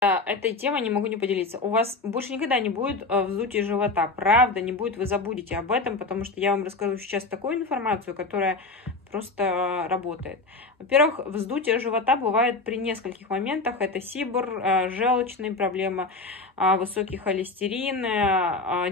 этой темой не могу не поделиться. У вас больше никогда не будет э, вздутия живота. Правда, не будет, вы забудете об этом, потому что я вам расскажу сейчас такую информацию, которая просто работает. Во-первых, вздутие живота бывает при нескольких моментах. Это сибр, э, желчные проблемы, высокий холестерин,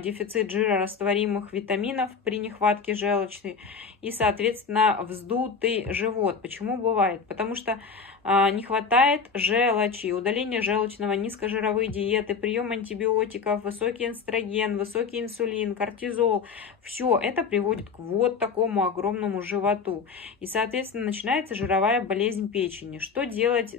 дефицит жирорастворимых витаминов при нехватке желчной и, соответственно, вздутый живот. Почему бывает? Потому что а, не хватает желчи, удаление желчного, низкожировые диеты, прием антибиотиков, высокий эстроген, высокий инсулин, кортизол. Все это приводит к вот такому огромному животу. И, соответственно, начинается жировая болезнь печени. Что делать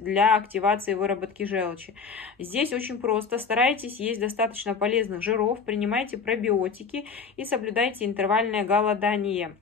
для активации выработки желчи? Здесь очень просто. Старайтесь есть достаточно полезных жиров, принимайте пробиотики и соблюдайте интервальное голодание.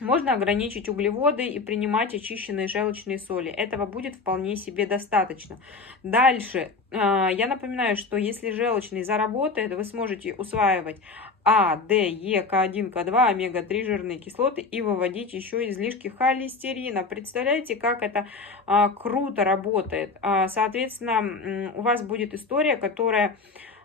Можно ограничить углеводы и принимать очищенные желчные соли. Этого будет вполне себе достаточно. Дальше. А, я напоминаю, что если желчный заработает, вы сможете усваивать А, Д, Е, К1, К2, омега-3 жирные кислоты и выводить еще излишки холестерина. Представляете, как это а, круто работает. А, соответственно, у вас будет история, которая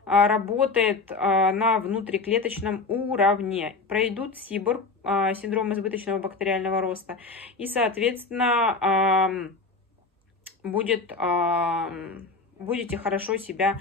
работает а, на внутриклеточном уровне. Пройдут СИБОР, а, синдром избыточного бактериального роста, и, соответственно, будет, будете хорошо себя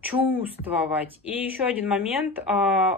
чувствовать. И еще один момент.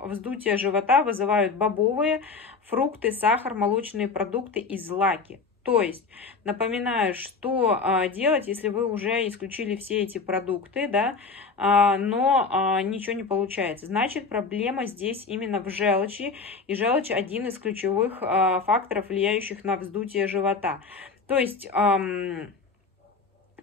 Вздутие живота вызывают бобовые, фрукты, сахар, молочные продукты и злаки. То есть, напоминаю, что а, делать, если вы уже исключили все эти продукты, да, а, но а, ничего не получается. Значит, проблема здесь именно в желчи, и желчь один из ключевых факторов, влияющих на вздутие живота. То есть,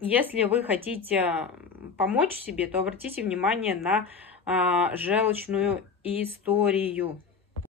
если вы хотите помочь себе, то обратите внимание на а, желчную историю.